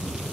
you